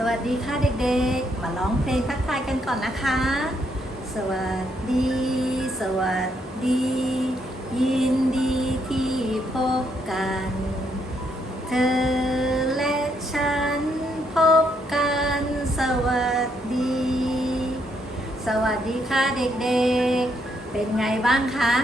สวัสดีค่ะเด็กๆ มาร้องเพลงทักทายกันก่อนนะคะ สวัสดี สวัสดี ยินดีที่พบกัน เธอและฉันพบกัน สวัสดี สวัสดีค่ะเด็กๆ เป็นไงบ้างคะ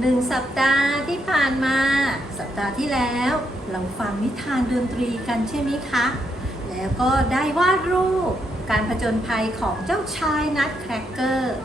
หนึ่งสัปดาห์ที่ผ่านมา สัปดาห์ที่แล้ว เราฟังนิทานดนตรีกันใช่ไหมคะ แล้วก็ได้วาดรูปการผจญภัยของเจ้าชายนัทแครกเกอร์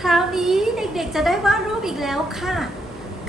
คราวนี้เด็กๆจะได้วาดรูปอีกแล้วค่ะ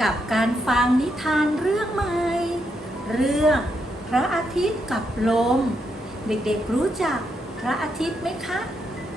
กับการฟังนิทานเรื่องใหม่ เรื่องพระอาทิตย์กับลม เด็กๆรู้จักพระอาทิตย์ไหมคะ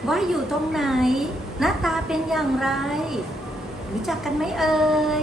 ว่าอยู่ตรงไหน หน้าตาเป็นอย่างไร รู้จักกันไหมเอ่ย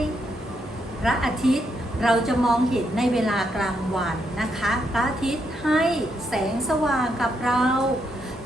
พระอาทิตย์ เราจะมองเห็นในเวลากลางวันนะคะพระอาทิตย์ให้แสงสว่างกับเรา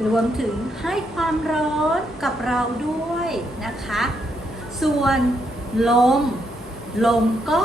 รวมถึงให้ความร้อนกับเราด้วยนะคะ ส่วนลม ลมก็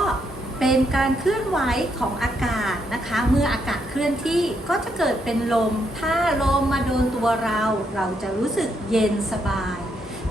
เป็นการเคลื่อนไหวของอากาศนะคะ เมื่ออากาศเคลื่อนที่ก็จะเกิดเป็นลม ถ้าลมมาโดนตัวเรา เราจะรู้สึกเย็นสบาย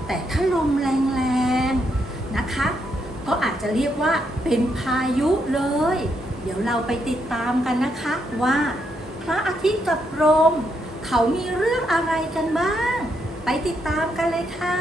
แต่ถ้าลมแรงๆนะคะ ก็อาจจะเรียกว่าเป็นพายุเลย เดี๋ยวเราไปติดตามกันนะคะว่า พระอาทิตย์กับลมเขามีเรื่องอะไรกันบ้าง ไปติดตามกันเลยค่ะ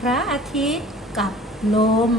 พระอาทิตย์กับลม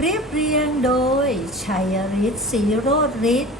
เรียบเรียงโดย ชัยฤทธิ์ศรีโรธฤทธิ์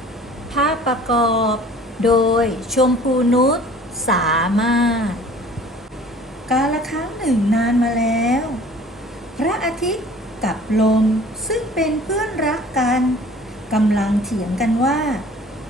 ภาพประกอบโดยชมพูนุชสามารถ กาละครั้งหนึ่งนานมาแล้ว พระอาทิตย์กับลมซึ่งเป็นเพื่อนรักกันกำลังเถียงกันว่า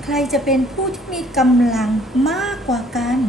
ใครจะเป็นผู้ที่มีกำลังมากกว่ากัน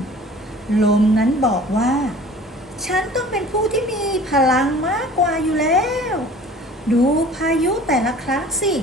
ลมนั้นบอกว่า ฉันต้องเป็นผู้ที่มีพลังมากกว่าอยู่แล้ว ดูพายุแต่ละครั้งสิ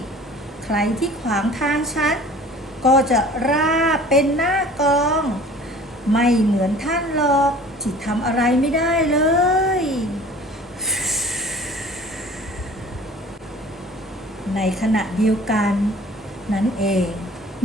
ใครที่ขวางทางฉัน ก็จะราบเป็นหน้ากอง ไม่เหมือนท่านหรอกที่ทำอะไรไม่ได้เลย ในขณะเดียวกันนั้นเอง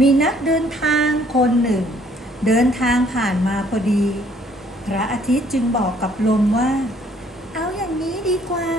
มีนักเดินทางคนหนึ่ง เดินทางผ่านมาพอดี พระอาทิตย์จึงบอกกับลมว่า เอาอย่างนี้ดีกว่า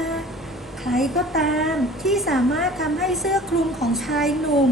ใครก็ตามที่สามารถทำให้เสื้อคลุมของชายหนุ่ม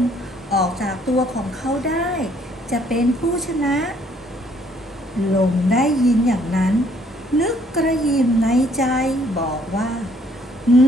ออกจากตัวของเขาได้ จะเป็นผู้ชนะลมได้ยินอย่างนั้น นึกกระยิมในใจบอกว่า อื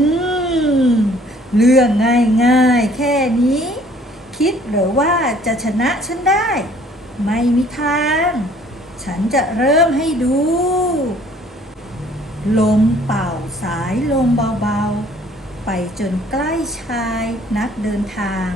ม เรื่องง่ายๆ แค่นี้ คิดหรือว่าจะชนะฉันได้ ไม่มีทาง ฉันจะเริ่มให้ดู ลมเป่าสายลมเบาๆ ไปจนใกล้ชายนักเดินทาง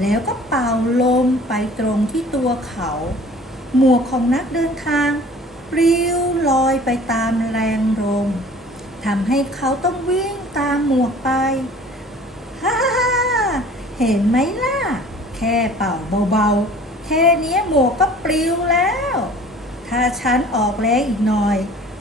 แล้วก็เป่าลมไปตรงที่ตัวเขา หมวกของนักเดินทางปลิวลอยไปตามแรงลมทำให้เขาต้องวิ่งตามหมวกไป เห็นไหมล่ะ แค่เป่าเบาๆ แค่นี้หมวกก็ปลิวแล้ว ถ้าฉันออกแรงอีกหน่อย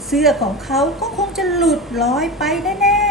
เสื้อของเขาก็คงจะหลุดลอยไปแน่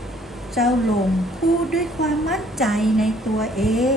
ๆ เจ้าลมพูดด้วยความมั่นใจในตัวเอง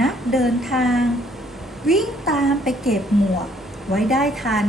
นักเดินทาง วิ่งตามไปเก็บหมวกไว้ได้ทัน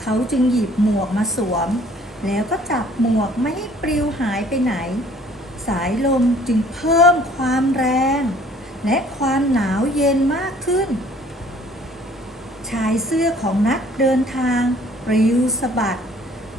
เขาจึงหยิบหมวกมาสวม แล้วก็จับหมวกไม่ให้ปลิวหายไปไหน สายลมจึงเพิ่มความแรง และความหนาวเย็นมากขึ้น ชายเสื้อของนักเดินทางปลิวสะบัด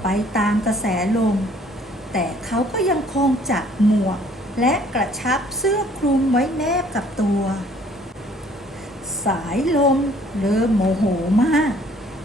ไปตามกระแสลม แต่เขาก็ยังคงจับหมวก และกระชับเสื้อคลุมไว้แนบกับตัว สายลมเริ่มโมโหมาก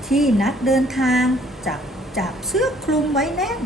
ที่นักเดินทางจับจับเสื้อคลุมไว้แน่น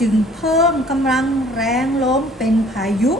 จึงเพิ่มกำลังแรงลมเป็นพายุ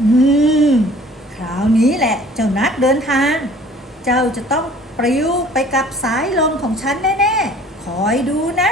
อืม คราวนี้แหละเจ้านักเดินทาง เจ้าจะต้องปลิวไปกับสายลมของฉันแน่ๆ คอยดูนะ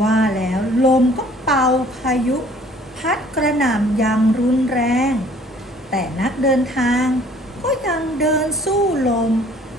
ว่าแล้วลมก็เป่าพายุ พัดกระหน่ำอย่างรุนแรง แต่นักเดินทาง ก็ยังเดินสู้ลม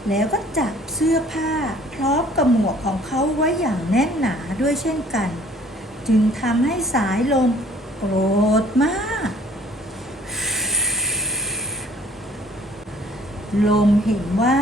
แล้วก็จับเสื้อผ้า พร้อมกับหมวกของเขาไว้อย่างแน่นหนาด้วยเช่นกัน จึงทำให้สายลมโกรธมาก ลมเห็นว่า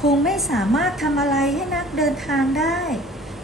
คงไม่สามารถทำอะไรให้นักเดินทางได้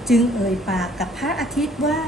จึงเอ่ยปากกับพระอาทิตย์ว่า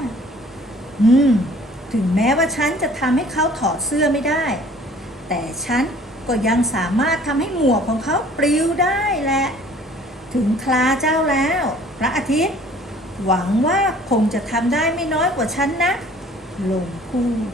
อืม ถึงแม้ว่าฉันจะทำให้เขาถอดเสื้อไม่ได้ แต่ฉันก็ยังสามารถทำให้หมวกของเขาปลิวได้แหละ ถึงคลาเจ้าแล้ว พระอาทิตย์ หวังว่าคงจะทำได้ไม่น้อยกว่าฉันนะลมพูด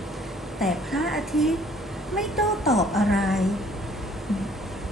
แต่พระอาทิตย์ไม่โต้ตอบอะไร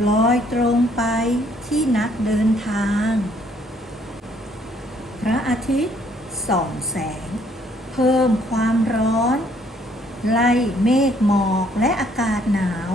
ลอยตรงไปที่นักเดินทาง พระอาทิตย์ส่องแสง เพิ่มความร้อน ไล่เมฆหมอกและอากาศหนาว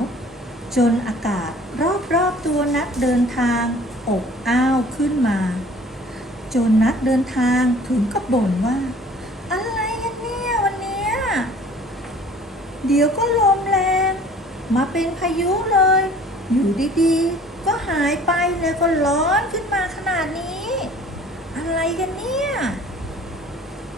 จนอากาศรอบๆตัวนักเดินทางอบอ้าวขึ้นมา จนนักเดินทางถึงกับบ่นว่า อะไรกันเนี่ยวันเนี้ยเดี๋ยวก็ลมแรง มาเป็นพายุเลย อยู่ดีๆ ก็หายไปแล้วก็ร้อนขึ้นมาขนาดนี้ อะไรกันเนี่ย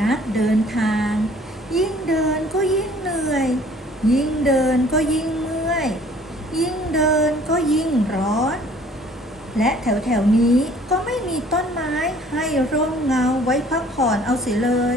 นักเดินทาง ยิ่งเดินก็ยิ่งเหนื่อย ยิ่งเดินก็ยิ่งเมื่อย ยิ่งเดินก็ยิ่งร้อน และแถวๆนี้ก็ไม่มีต้นไม้ให้ร่มเงาไว้พักผ่อนเอาเสียเลย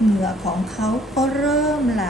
เหงื่อของเขาก็เริ่มไหล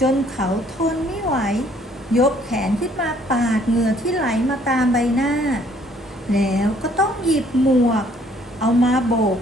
จนเขาทนไม่ไหว ยกแขนขึ้นมาปาดเหงื่อที่ไหลมาตามใบหน้า แล้วก็ต้องหยิบหมวก เอามาโบก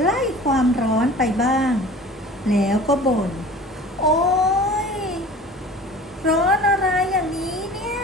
ไล่ความร้อนไปบ้าง แล้วก็บน่น โอ๊ยร้อนอะไรอย่างนี้เนี่ย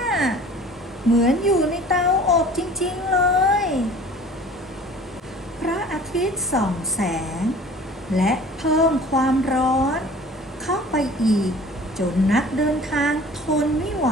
เหมือนอยู่ในเตาอบจริงๆเลย พระอาทิตย์ส่องแสง และเพิ่มความร้อน เข้าไปอีกจนนักเดินทางทนไม่ไหว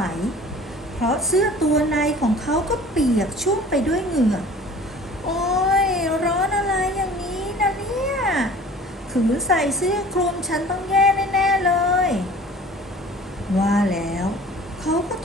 เพราะเสื้อตัวในของเขาก็เปียกชุ่มไปด้วยเหงื่อ โอ้ยร้อนอะไรอย่างนี้นะเนี่ยถือใส่เสื้อคลุมฉันต้องแย่แน่ ๆ เลย ว่าแล้ว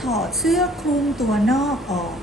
ถอดเสื้อคลุมตัวนอกออก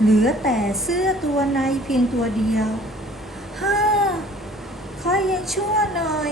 เหลือแต่เสื้อตัวในเพียงตัวเดียวฮ่าค่อยยังชั่วหน่อย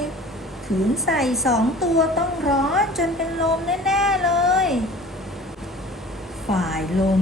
ถืนใส่สองตัวต้องร้อนจนเป็นลมแน่ ๆ เลย ฝ่ายลม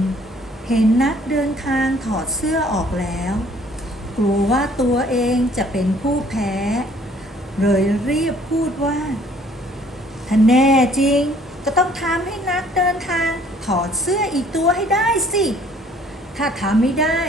เห็นนักเดินทางถอดเสื้อออกแล้ว กลัวว่าตัวเองจะเป็นผู้แพ้ เลยรีบพูดว่า ถ้าแน่จริง ก็ต้องทำให้นักเดินทาง ถอดเสื้ออีกตัวให้ได้สิ ถ้าทำไม่ได้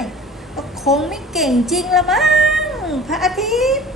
ก็คงไม่เก่งจริงละมั้งพระอาทิตย์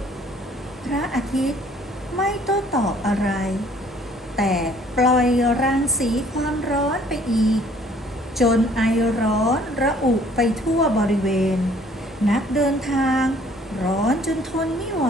พระอาทิตย์ไม่โต้ตอบอะไร แต่ปล่อยรังสีความร้อนไปอีก จนไอร้อนระอุไปทั่วบริเวณ นักเดินทาง ร้อนจนทนไม่ไหว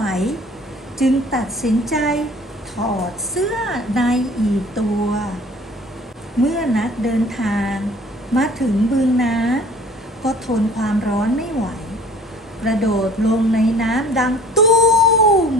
จึงตัดสินใจ ถอดเสื้อในอีกตัว เมื่อนักเดินทาง มาถึงบึงน้ำก็ทนความร้อนไม่ไหว กระโดดลงในน้ำดังตุ้ม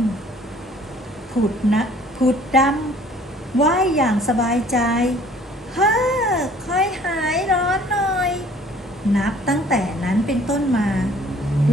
ผุดนะผุดดำว่ายอย่างสบายใจฮ่าค่อยหายร้อนหน่อย นับตั้งแต่นั้นเป็นต้นมา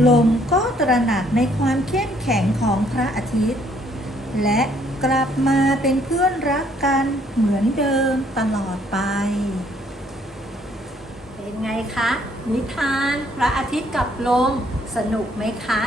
ลมก็ตระหนักในความเข้มแข็งของพระอาทิตย์ และ กลับมาเป็นเพื่อนรักกันเหมือนเดิมตลอดไป เป็นไงคะ นิทานพระอาทิตย์กับลมสนุกไหมคะ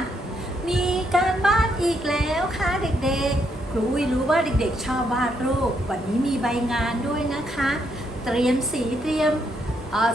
มีการบ้านอีกแล้วค่ะเด็กๆ ครูอุ้ยรู้ว่าเด็กๆ ชอบวาดรูป วันนี้มีใบงานด้วยนะคะ เตรียมสีเตรียม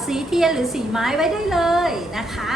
สีเทียนหรือสีไม้ไว้ได้เลยนะคะ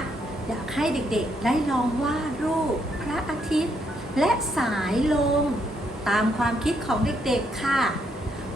อยากให้เด็กๆ ได้ลองวาดรูปพระอาทิตย์และสายลม ตามความคิดของเด็กๆค่ะ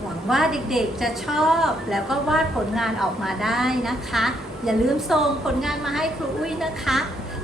หวังว่าเด็กๆจะชอบแล้วก็วาดผลงานออกมาได้นะคะ อย่าลืมส่งผลงานมาให้ครูอุ้ยนะคะ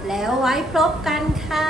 แล้วไว้พบกันค่ะ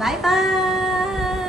บ๊ายบาย